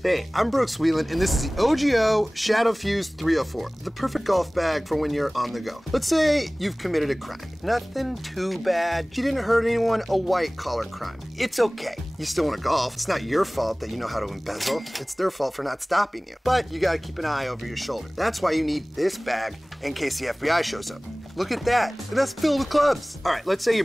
Hey, I'm Brooks Wheelan, and this is the OGIO Shadow Fuse 304, the perfect golf bag for when you're on the go. Let's say you've committed a crime. Nothing too bad. You didn't hurt anyone, a white collar crime. It's okay. You still want to golf. It's not your fault that you know how to embezzle. It's their fault for not stopping you. But you gotta keep an eye over your shoulder. That's why you need this bag in case the FBI shows up. Look at that. That's filled with clubs. All right, let's say you're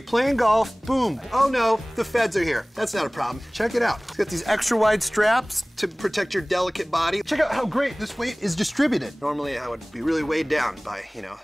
playing golf. Boom. Oh no, the feds are here. That's not a problem. Check it out. It's got these extra wide straps to protect your delicate body. Check out how great this weight is distributed. Normally, I would be really weighed down by, you know,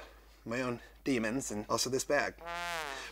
my own demons and also this bag.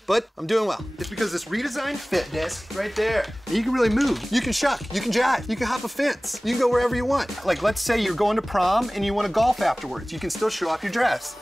But I'm doing well. It's because this redesigned fit disc right there. You can really move. You can shuck, you can jive, you can hop a fence, you can go wherever you want. Like let's say you're going to prom and you want to golf afterwards. You can still show off your dress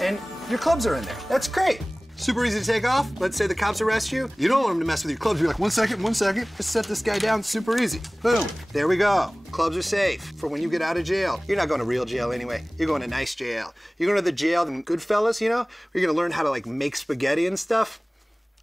and your clubs are in there. That's great. Super easy to take off. Let's say the cops arrest you. You don't want them to mess with your clubs. You're like, one second, one second. Just set this guy down, super easy. Boom, there we go. Clubs are safe for when you get out of jail. You're not going to real jail anyway. You're going to nice jail. You're going to the jail in Goodfellas, you know? You're going to learn how to like make spaghetti and stuff.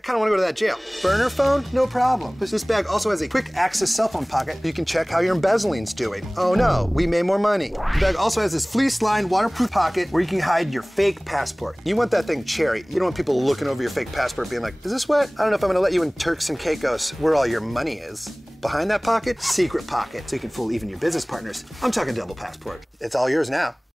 I kind of want to go to that jail. Burner phone? No problem. This bag also has a quick access cell phone pocket. You can check how your embezzling's doing. Oh no, we made more money. The bag also has this fleece-lined waterproof pocket where you can hide your fake passport. You want that thing cherry. You don't want people looking over your fake passport being like, is this wet? I don't know if I'm gonna let you in Turks and Caicos where all your money is. Behind that pocket, secret pocket, so you can fool even your business partners. I'm talking double passport. It's all yours now.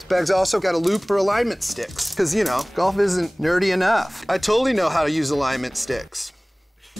This bag's also got a loop for alignment sticks, because, you know, golf isn't nerdy enough. I totally know how to use alignment sticks.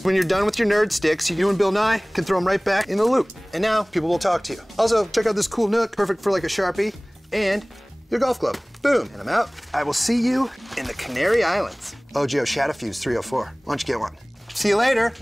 When you're done with your nerd sticks, you and Bill Nye can throw them right back in the loop. And now people will talk to you. Also, check out this cool nook, perfect for like a Sharpie, and your golf club. Boom, and I'm out. I will see you in the Canary Islands. OGIO Shadow Fuse 304. Why don't you get one? See you later.